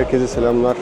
Herkese selamlar.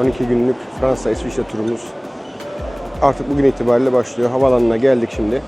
12 günlük Fransa İsviçre turumuz artık bugün itibariyle başlıyor. Havaalanına geldik şimdi.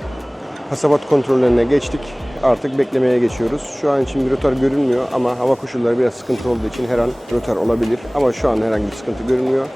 Pasaport kontrollerine geçtik. Artık beklemeye geçiyoruz. Şu an için bir rotar görünmüyor ama hava koşulları biraz sıkıntılı olduğu için her an rotar olabilir. Ama şu an herhangi bir sıkıntı görünmüyor.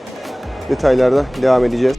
Detaylarda devam edeceğiz.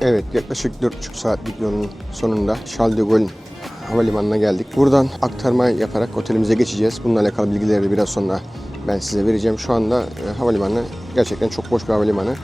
Evet yaklaşık 4,5 saatlik yolun sonunda Charles de Gaulle Havalimanı'na geldik. Buradan aktarma yaparak otelimize geçeceğiz. Bununla alakalı bilgileri de biraz sonra ben size vereceğim. Şu anda e, havalimanı gerçekten çok boş bir havalimanı.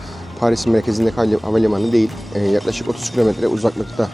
Paris'in merkezindeki havalimanı değil. E, yaklaşık 30 kilometre uzaklıkta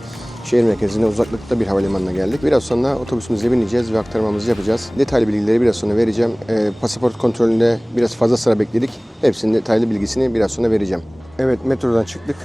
şehir merkezine uzaklıkta bir havalimanına geldik. Biraz sonra otobüsümüze bineceğiz ve aktarmamızı yapacağız. Detaylı bilgileri biraz sonra vereceğim. E, pasaport kontrolünde biraz fazla sıra bekledik. Hepsinin detaylı bilgisini biraz sonra vereceğim. Evet metrodan çıktık.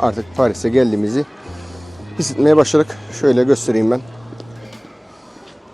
Artık Paris'e geldiğimizi hissetmeye başladık. Şöyle göstereyim ben.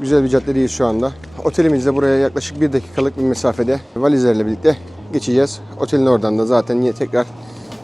Güzel bir caddedeyiz şu anda. Otelimiz de buraya yaklaşık bir dakikalık bir mesafede valizlerle birlikte geçeceğiz. Otelin oradan da zaten yine tekrar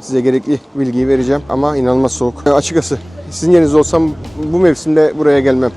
size gerekli bilgiyi vereceğim. Ama inanılmaz soğuk. E, açıkçası sizin yerinizde olsam bu mevsimde buraya gelmem.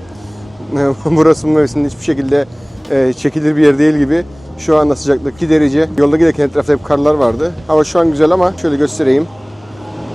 Burası bu mevsimde hiçbir şekilde e, çekilir bir yer değil gibi. Şu anda sıcaklık 2 derece. Yolda giderken etrafta hep karlar vardı. Hava şu an güzel ama şöyle göstereyim.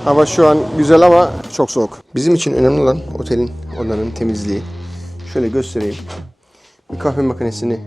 Hava şu an güzel ama çok soğuk. Bizim için önemli olan otelin odanın temizliği. Şöyle göstereyim. Bir kahve makinesini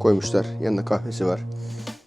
koymuşlar. Yanında kahvesi var.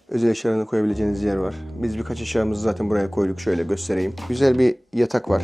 Özel eşyalarını koyabileceğiniz yer var. Biz birkaç eşyamızı zaten buraya koyduk. Şöyle göstereyim. Güzel bir yatak var.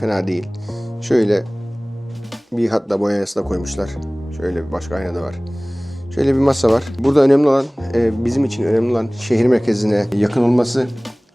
Fena değil. Şöyle bir hatta boyayası da koymuşlar. Şöyle bir başka ayna da var. Şöyle bir masa var. Burada önemli olan, e, bizim için önemli olan şehir merkezine yakın olması,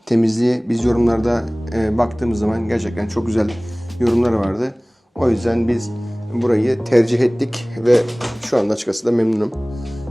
temizliği. Biz yorumlarda e, baktığımız zaman gerçekten çok güzel yorumlar vardı. O yüzden biz burayı tercih ettik ve şu anda açıkçası da memnunum.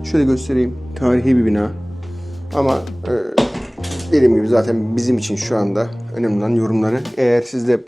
Şöyle göstereyim. Tarihi bir bina. Ama e, dediğim gibi zaten bizim için şu anda önemli olan yorumları. Eğer siz de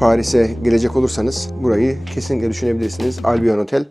Paris'e gelecek olursanız burayı kesinlikle düşünebilirsiniz. Albion Otel.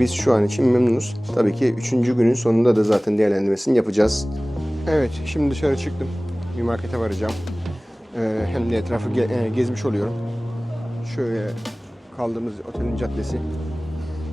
Biz şu an için memnunuz. Tabii ki 3. günün sonunda da zaten değerlendirmesini yapacağız. Evet, şimdi dışarı çıktım. Bir markete varacağım. Ee, hem de etrafı ge- e, gezmiş oluyorum. Şöyle kaldığımız otelin caddesi.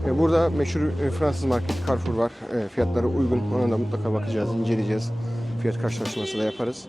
Ee, burada meşhur e, Fransız market Carrefour var. Ee, fiyatları uygun. Ona da mutlaka bakacağız, inceleyeceğiz. Fiyat karşılaştırması da yaparız.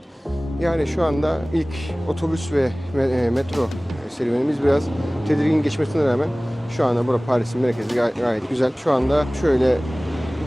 Yani şu anda ilk otobüs ve me- e, metro serüvenimiz biraz tedirgin geçmesine rağmen şu anda burada Paris'in merkezi gay- gayet güzel. Şu anda şöyle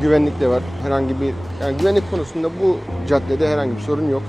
güvenlik de var. Herhangi bir yani güvenlik konusunda bu caddede herhangi bir sorun yok.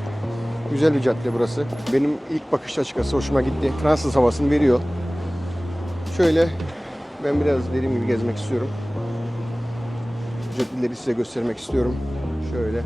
Güzel bir cadde burası. Benim ilk bakışta açıkçası hoşuma gitti. Fransız havasını veriyor. Şöyle ben biraz dediğim gibi gezmek istiyorum. Caddeleri size göstermek istiyorum. Şöyle.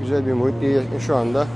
Güzel bir muhit şu anda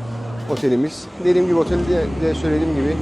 otelimiz. Dediğim gibi otelde de söylediğim gibi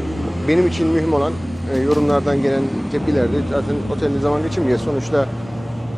benim için mühim olan e, yorumlardan gelen tepkilerdi. Zaten otelde zaman geçirmeyeceğiz. Sonuçta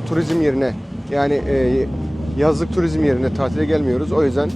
turizm yerine yani e, yazlık turizm yerine tatile gelmiyoruz. O yüzden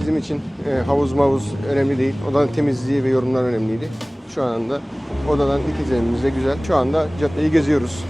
bizim için e, havuz mavuz önemli değil. Odanın temizliği ve yorumlar önemliydi. Şu anda odadan izlenimimiz de güzel. Şu anda caddeyi geziyoruz.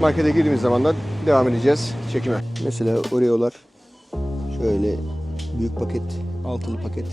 Markete girdiğimiz zaman da devam edeceğiz çekime. Mesela Oreo'lar şöyle büyük paket, altılı paket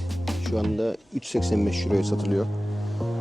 şu anda 3.85 euroya satılıyor.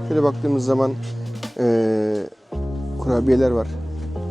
Şöyle baktığımız zaman eee, kurabiyeler var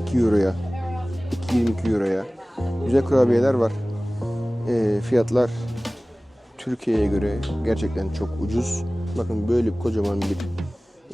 2 euroya, 2.22 euroya. Güzel kurabiyeler var. Eee, fiyatlar Türkiye'ye göre gerçekten çok ucuz. Bakın böyle kocaman bir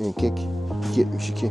e, kek 2.72.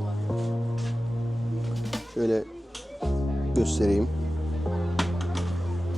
Şöyle göstereyim.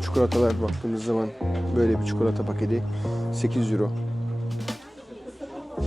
Çikolatalar baktığımız zaman böyle bir çikolata paketi 8 euro.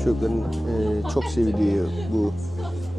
Çocukların e, çok sevdiği bu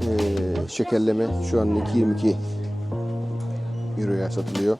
e, şekerleme şu an 2.22 euroya satılıyor.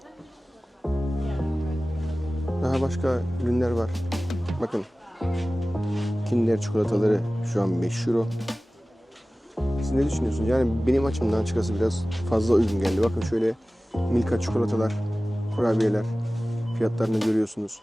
Başka ürünler var. Bakın Kinder çikolataları şu an 5 euro. Siz ne düşünüyorsunuz? Yani benim açımdan açıkçası biraz fazla uygun geldi. Bakın şöyle Milka çikolatalar, kurabiyeler fiyatlarını görüyorsunuz.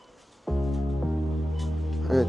Evet.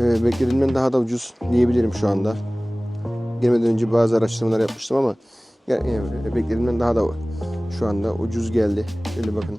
Ee, beklediğimden daha da ucuz diyebilirim şu anda. Gelmeden önce bazı araştırmalar yapmıştım ama ya- yani beklediğimden daha da şu anda ucuz geldi. Şöyle bakın.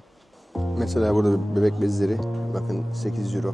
Mesela burada bebek bezleri. Bakın 8 euro.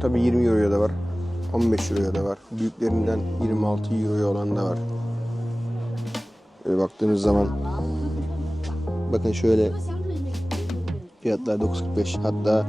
Tabii 20 euroya da var. 15 euroya da var. Büyüklerinden 26 euroya olan da var. Böyle baktığınız zaman bakın şöyle fiyatlar 9.45 hatta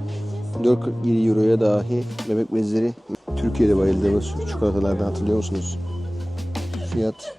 4.47 euroya dahi bebek bezleri Türkiye'de bayıldığımız çikolatalardan hatırlıyor musunuz? Fiyat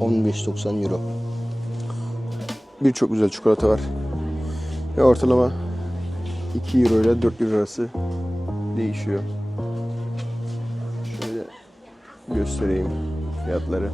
15.90 euro. Birçok güzel çikolata var. Ve ortalama 2 euro ile 4 euro arası değişiyor. Şöyle göstereyim fiyatları.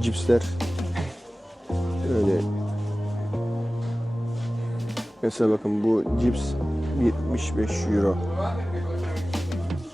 Cipsler öyle Mesela bakın bu cips 75 euro.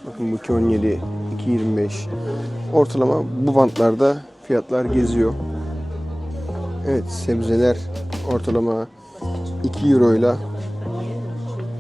Bakın bu 2.17, 2.25. Ortalama bu bantlarda fiyatlar geziyor. Evet sebzeler ortalama 2 euro ile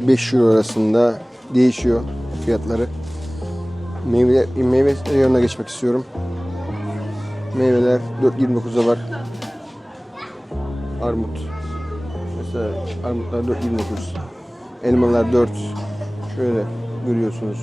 5 euro arasında değişiyor fiyatları. Meyve, meyve reyonuna geçmek istiyorum. Meyveler 4.29'a var. Armut. Mesela armutlar 4.29. Elmalar 4. Şöyle görüyorsunuz.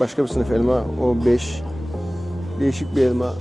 Başka bir sınıf elma o 5. Değişik bir elma.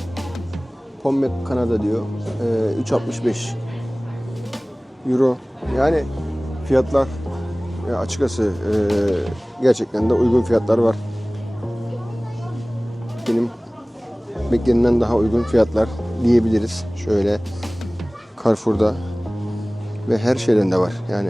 Pomme Kanada diyor. Ee, 3.65 euro. Yani fiyatlar ya açıkçası e, gerçekten de uygun fiyatlar var. Benim beklenenden daha uygun fiyatlar diyebiliriz. Şöyle Carrefour'da ve her şeyden de var. Yani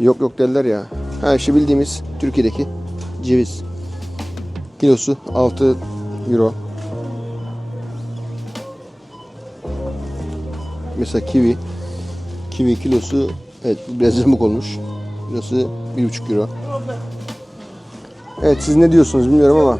yok yok derler ya. Ha şu bildiğimiz Türkiye'deki ceviz. Kilosu 6 euro. Mesela kivi. Kivi kilosu evet biraz yamuk olmuş. Kilosu 1,5 euro. Evet siz ne diyorsunuz bilmiyorum ama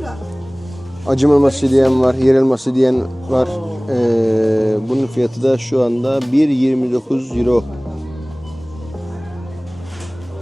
acım elması diyen var, yer elması diyen var. Ee, bunun fiyatı da şu anda 1.29 euro.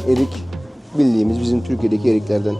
Erik bildiğimiz bizim Türkiye'deki eriklerden.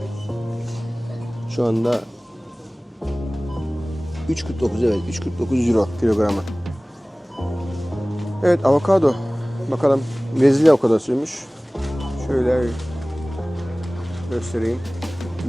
Şu anda 3.49 evet 3.49 euro kilogramı. Evet avokado. Bakalım Brezilya avokadosuymuş. Şöyle göstereyim.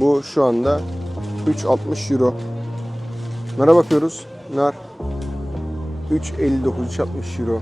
Bu şu anda 3.60 euro. Nara bakıyoruz. Nar 3.59 3.60 euro.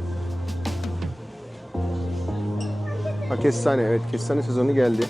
Ha kestane evet kestane sezonu geldi.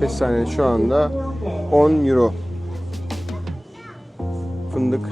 Kestane şu anda 10 euro. Fındık.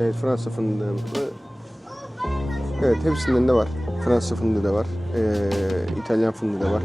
Evet Fransa fındığı. Evet hepsinden de var. Fransa fındığı da var. Ee, İtalyan fındığı da var.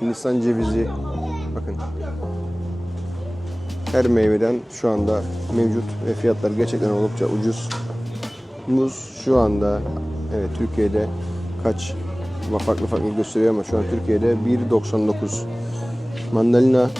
Hindistan cevizi. Bakın. Her meyveden şu anda mevcut ve fiyatlar gerçekten oldukça ucuz. Muz şu anda evet Türkiye'de kaç farklı farklı gösteriyor ama şu an Türkiye'de 1.99. Mandalina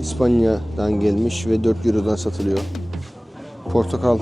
İspanya'dan gelmiş ve 4 Euro'dan satılıyor. Portakal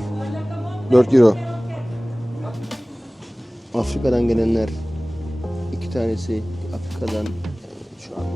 4 Euro. Afrika'dan gelenler iki tanesi Afrika'dan e, şu an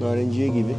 narenciye gibi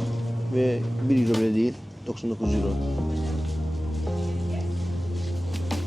ve 1 Euro bile değil 99 Euro.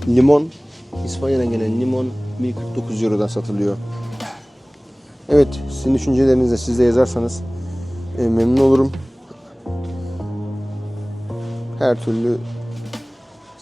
Limon İspanya'dan gelen limon 1.49 Euro'dan satılıyor. Evet, sizin düşüncelerinizi de siz de yazarsanız e, memnun olurum. Her türlü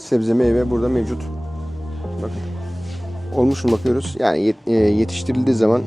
sebze meyve burada mevcut. Bakın. Olmuş mu bakıyoruz. Yani e, yetiştirildiği zaman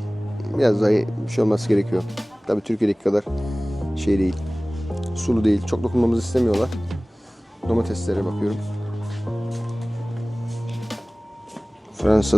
biraz daha bir şey olması gerekiyor. Tabii Türkiye'deki kadar şey değil. Sulu değil. Çok dokunmamızı istemiyorlar. Domateslere bakıyorum. Fransa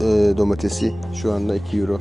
e, domatesi şu anda 2 euro.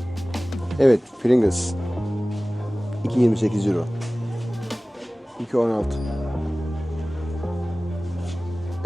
Evet, Pringles 2.28 euro. 2.16.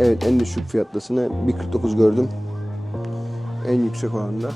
Evet, en düşük fiyatlısını 1.49 gördüm. En yüksek olan da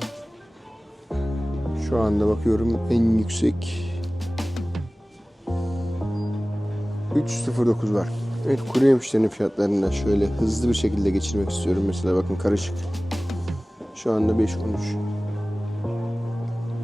şu anda bakıyorum en yüksek 3.09 var. Evet kuru yemişlerin fiyatlarını şöyle hızlı bir şekilde geçirmek istiyorum. Mesela bakın karışık. Şu anda 5.13.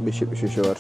5.75'e var.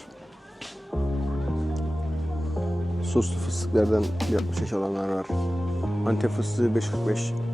Soslu fıstıklardan 65 olanlar var. Antep fıstığı 5.45.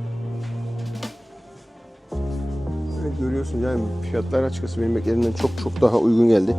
Evet görüyorsunuz yani fiyatlar açıkçası benim beklediğimden çok çok daha uygun geldi.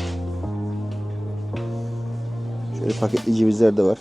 Böyle paketli cevizler de var.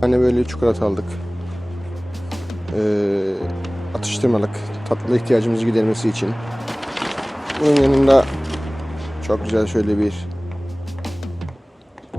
Hani böyle çikolata aldık. Ee, atıştırmalık, tatlı ihtiyacımızı gidermesi için. Bunun yanında çok güzel şöyle bir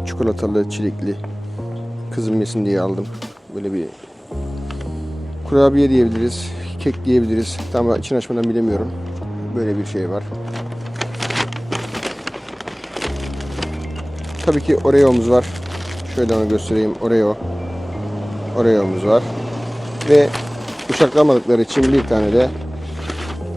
çikolatalı, çilekli kızım yesin diye aldım. Böyle bir kurabiye diyebiliriz, kek diyebiliriz. Tam için açmadan bilemiyorum. Böyle bir şey var. Tabii ki Oreo'muz var. Şöyle onu göstereyim. Oreo. Oreo'muz var. Ve uşaklamadıkları için bir tane de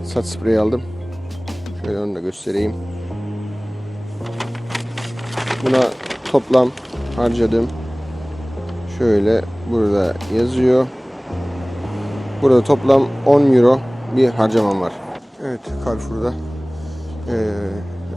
saç spreyi aldım. Şöyle onu da göstereyim. Buna toplam harcadım. Şöyle burada yazıyor. Burada toplam 10 euro bir harcamam var. Evet Carrefour'da eee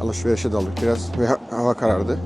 alışverişe daldık biraz ve ha- hava karardı.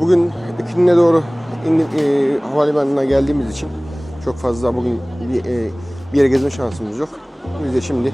Bugün ikindine doğru indik, eee, havalimanına geldiğimiz için çok fazla bugün bir, eee, bir yere gezme şansımız yok. Biz de şimdi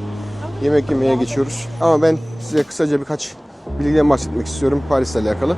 yemek yemeye geçiyoruz. Ama ben size kısaca birkaç bilgiden bahsetmek istiyorum Paris'le alakalı.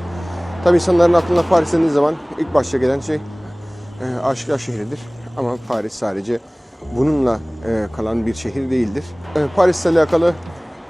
Tabii insanların aklına Paris dendiği zaman ilk başta gelen şey e, aşklar şehridir. Ama Paris sadece bununla e, kalan bir şehir değildir. E, Paris'le alakalı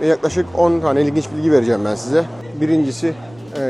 e, yaklaşık 10 tane ilginç bilgi vereceğim ben size. Birincisi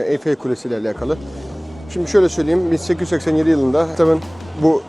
Eiffel Kulesi ile alakalı. Şimdi şöyle söyleyeyim, 1887 yılında tabii bu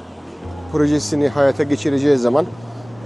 projesini hayata geçireceği zaman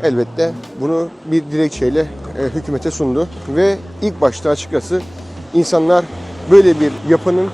elbette bunu bir dilekçeyle hükümete sundu ve ilk başta açıkçası insanlar böyle bir yapının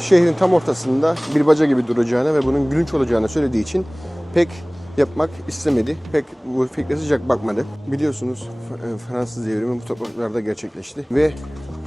şehrin tam ortasında bir baca gibi duracağını ve bunun gülünç olacağını söylediği için pek yapmak istemedi. Pek bu fikre sıcak bakmadı. Biliyorsunuz e, Fransız devrimi bu topraklarda gerçekleşti ve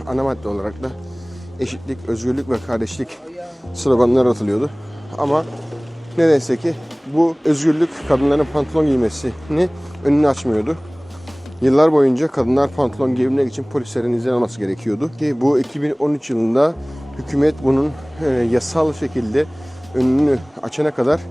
ana madde olarak da eşitlik, özgürlük ve kardeşlik sloganları atılıyordu. Ama nedense ki bu özgürlük kadınların pantolon giymesini önünü açmıyordu. Yıllar boyunca kadınlar pantolon giyebilmek için polislerin izin alması gerekiyordu. Ki bu 2013 yılında hükümet bunun e, yasal şekilde önünü açana kadar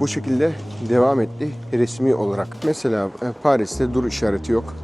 bu şekilde devam etti resmi olarak. Mesela e, Paris'te dur işareti yok.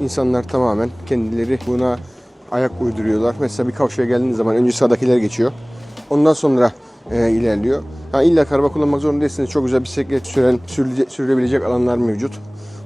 İnsanlar tamamen kendileri buna ayak uyduruyorlar. Mesela bir kavşaya geldiğiniz zaman önce sağdakiler geçiyor. Ondan sonra e, ilerliyor. Ha, illa araba kullanmak zorunda değilsiniz. Çok güzel bisiklet süren, sürüle- sürülebilecek alanlar mevcut.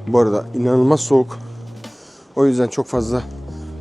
Bu arada inanılmaz soğuk. O yüzden çok fazla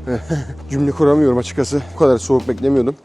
cümle kuramıyorum açıkçası. Bu kadar soğuk beklemiyordum.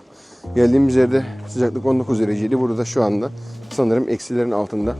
Geldiğimiz yerde sıcaklık 19 dereceydi. Burada şu anda sanırım eksilerin altında.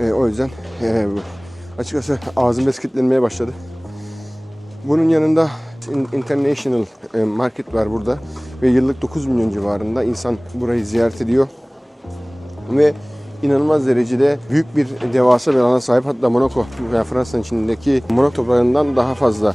E, o yüzden e, açıkçası ağzım biraz kilitlenmeye başladı. Bunun yanında in- International e, Market var burada ve yıllık 9 milyon civarında insan burayı ziyaret ediyor. Ve inanılmaz derecede büyük bir devasa bir alana sahip. Hatta Monaco veya Fransa'nın içindeki Monaco topraklarından daha fazla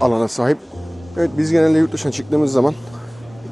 alana sahip. Evet biz genelde yurt dışına çıktığımız zaman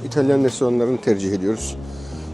İtalyan restoranlarını tercih ediyoruz.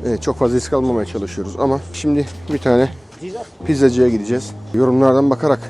Ee, çok fazla risk almamaya çalışıyoruz ama şimdi bir tane pizzacıya gideceğiz. Yorumlardan bakarak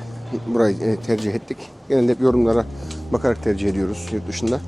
burayı e, tercih ettik. Genelde hep yorumlara bakarak tercih ediyoruz yurt dışında.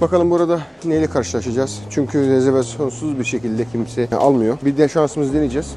Bakalım burada neyle karşılaşacağız? Çünkü rezervasyonsuz bir şekilde kimse almıyor. Bir de şansımızı deneyeceğiz.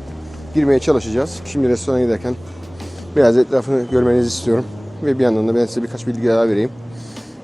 Girmeye çalışacağız. Şimdi restorana giderken biraz etrafını görmenizi istiyorum. Ve bir yandan da ben size birkaç bilgi daha vereyim.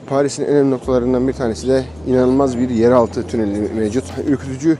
Paris'in en önemli noktalarından bir tanesi de inanılmaz bir yeraltı tüneli mevcut. Ürkütücü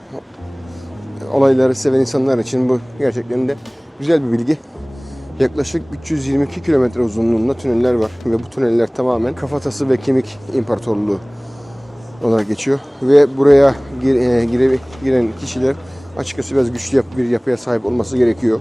olayları seven insanlar için bu gerçekten de güzel bir bilgi. Yaklaşık 322 kilometre uzunluğunda tüneller var ve bu tüneller tamamen kafatası ve kemik imparatorluğu olarak geçiyor. Ve buraya gir, e, gire- giren kişiler açıkçası biraz güçlü yap- bir yapıya sahip olması gerekiyor.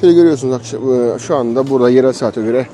Şöyle görüyorsunuz e, şu anda burada yerel saate göre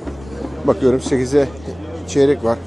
bakıyorum 8'e çeyrek var.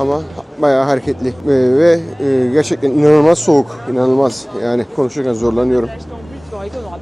Ama bayağı hareketli E, ve e, gerçekten inanılmaz soğuk, inanılmaz. Yani konuşurken zorlanıyorum.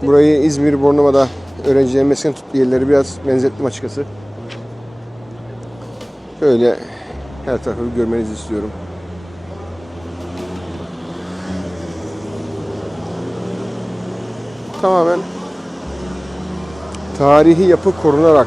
Burayı İzmir, Bornova'da öğrencilerin mesken tuttuğu yerleri biraz benzettim açıkçası. Böyle her tarafı görmenizi istiyorum. Tamamen tarihi yapı korunarak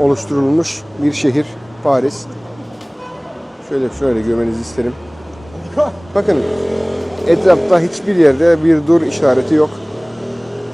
oluşturulmuş bir şehir Paris. Şöyle şöyle görmenizi isterim. Bakın etrafta hiçbir yerde bir dur işareti yok.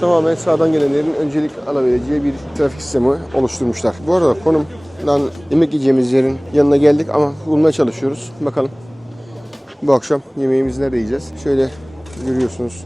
Tamamen sağdan gelenlerin öncelik alabileceği bir trafik sistemi oluşturmuşlar. Bu arada konumdan yemek yiyeceğimiz yerin yanına geldik ama bulmaya çalışıyoruz. Bakalım bu akşam yemeğimizi nerede yiyeceğiz? Şöyle görüyorsunuz.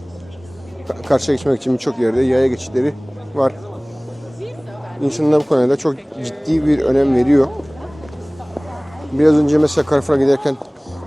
Ka- Karşıya geçmek için birçok yerde yaya geçitleri var. İnsanlar bu konuda çok ciddi bir önem veriyor. Biraz önce mesela Carrefour'a giderken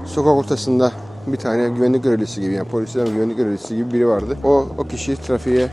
sokak ortasında bir tane güvenlik görevlisi gibi yani polislerin güvenlik görevlisi gibi biri vardı. O, o kişi trafiğe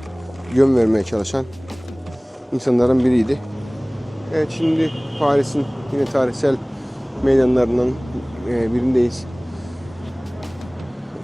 yön vermeye çalışan insanların biriydi. Evet şimdi Paris'in yine tarihsel meydanlarından e, birindeyiz.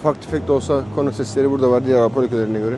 Ufak tefek de olsa konu sesleri burada var diğer Avrupa ülkelerine göre.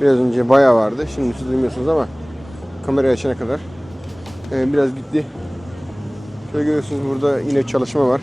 Biraz önce bayağı vardı. Şimdi siz duymuyorsunuz ama kamerayı açana kadar e, biraz gitti. Şöyle görüyorsunuz burada yine çalışma var.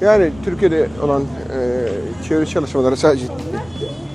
Yani Türkiye'de olan e, çevre çalışmaları sadece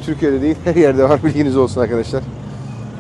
Türkiye'de değil her yerde var bilginiz olsun arkadaşlar.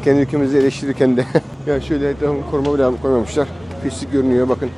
Kendi ülkemizi eleştirirken de ya şöyle etrafını koruma bile koymamışlar. Pislik görünüyor bakın.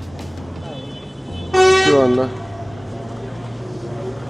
Şu anda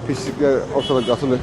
pislikler ortalıkta atılı.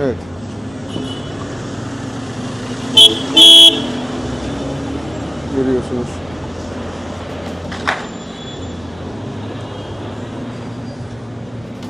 Evet. Görüyorsunuz.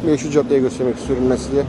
Ve şu caddeyi göstermek istiyorum ben size.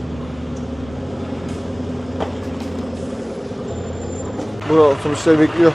Burada otobüsler bekliyor.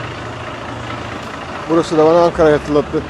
Burası da bana Ankara'yı hatırlattı.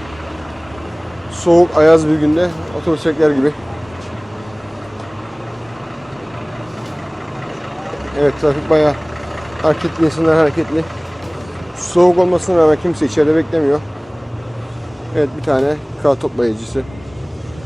Soğuk, ayaz bir günde otobüs bekler gibi. Evet trafik bayağı hareketli, insanlar hareketli. Soğuk olmasına rağmen kimse içeride beklemiyor. Evet bir tane kağıt toplayıcısı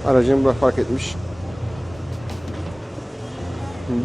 aracını burada park etmiş.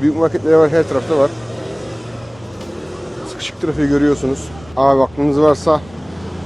Büyük marketler var her tarafta var. Sıkışık trafiği görüyorsunuz. Abi aklınız varsa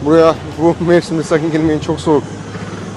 buraya bu mevsimde sakın gelmeyin çok soğuk.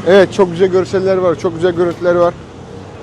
Evet çok güzel görseller var, çok güzel görüntüler var.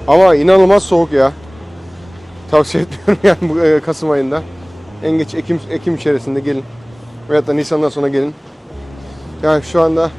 Ama inanılmaz soğuk ya. Tavsiye etmiyorum yani bu e, Kasım ayında. En geç Ekim Ekim içerisinde gelin. Veyahut da Nisan'dan sonra gelin. Yani şu anda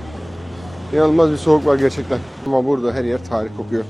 inanılmaz bir soğuk var gerçekten. Ama burada her yer tarih kokuyor.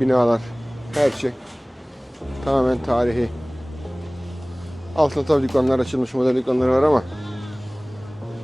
Binalar, her şey. Tamamen tarihi. Altında tabii dükkanlar açılmış, model dükkanları var ama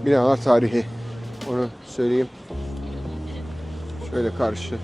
binalar tarihi. Onu söyleyeyim. Şöyle karşı.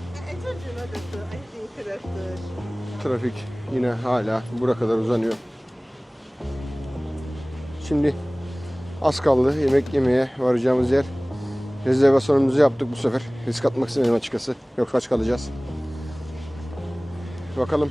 Trafik yine hala bura kadar uzanıyor. Şimdi az kaldı yemek yemeye varacağımız yer. Rezervasyonumuzu yaptık bu sefer. Risk atmak istemedim açıkçası. Yoksa aç kalacağız. Bakalım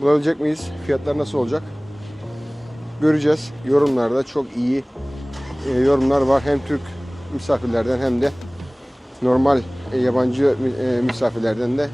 bulabilecek miyiz? Fiyatlar nasıl olacak? Göreceğiz. Yorumlarda çok iyi e, yorumlar var. Hem Türk misafirlerden hem de normal e, yabancı e, misafirlerden de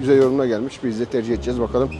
güzel yorumlar gelmiş. Biz de tercih edeceğiz bakalım.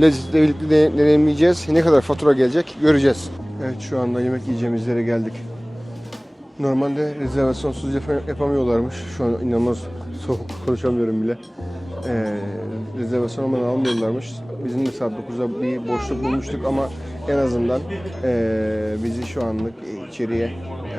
Lezzetle birlikte de- deneyimleyeceğiz. Ne kadar fatura gelecek göreceğiz. Evet şu anda yemek yiyeceğimiz yere geldik. Normalde rezervasyonsuz yap- yapamıyorlarmış. Şu an inanılmaz soğuk konuşamıyorum bile. Ee, rezervasyon olmadan almıyorlarmış. Bizim de saat 9'da bir boşluk bulmuştuk ama en azından ee, bizi şu anlık içeriye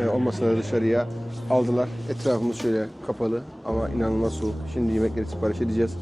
e, olmasa da dışarıya aldılar. Etrafımız şöyle kapalı ama inanılmaz soğuk. Şimdi yemekleri sipariş edeceğiz.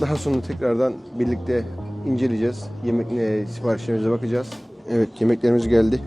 Daha sonra tekrardan birlikte inceleyeceğiz. Yemek e, siparişlerimize bakacağız. Evet yemeklerimiz geldi.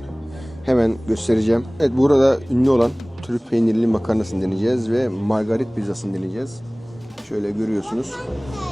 Hemen göstereceğim. Evet burada ünlü olan trüf peynirli makarnasını deneyeceğiz ve margarit pizzasını deneyeceğiz. Şöyle görüyorsunuz.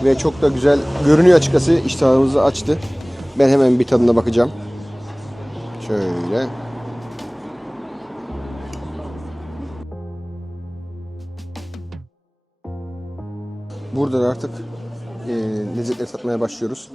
Ve çok da güzel görünüyor açıkçası. İştahımızı açtı. Ben hemen bir tadına bakacağım. Şöyle. Burada da artık e, lezzetleri tatmaya başlıyoruz.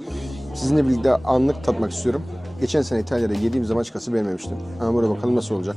Sizinle birlikte anlık tatmak istiyorum. Geçen sene İtalya'da yediğim zaman açıkçası beğenmemiştim. Ama burada bakalım nasıl olacak.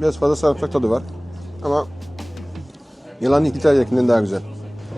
Biraz fazla sarımsak tadı var. Ama yalan İtalya'dakinden daha güzel.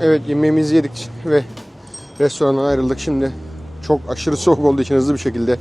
Evet yemeğimizi yedik ve restorandan ayrıldık. Şimdi çok aşırı soğuk olduğu için hızlı bir şekilde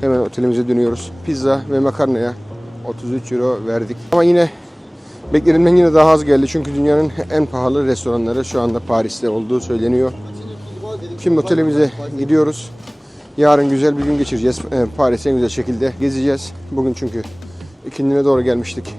hemen otelimize dönüyoruz. Pizza ve makarnaya 33 euro verdik. Ama yine Beklediğimden yine daha az geldi çünkü dünyanın en pahalı restoranları şu anda Paris'te olduğu söyleniyor. Şimdi otelimize gidiyoruz. Yarın güzel bir gün geçireceğiz. Ee, Paris'e en güzel şekilde gezeceğiz. Bugün çünkü ikindine doğru gelmiştik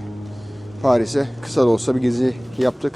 Paris'e. Kısa da olsa bir gezi yaptık.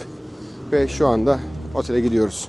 Ve şu anda otele gidiyoruz.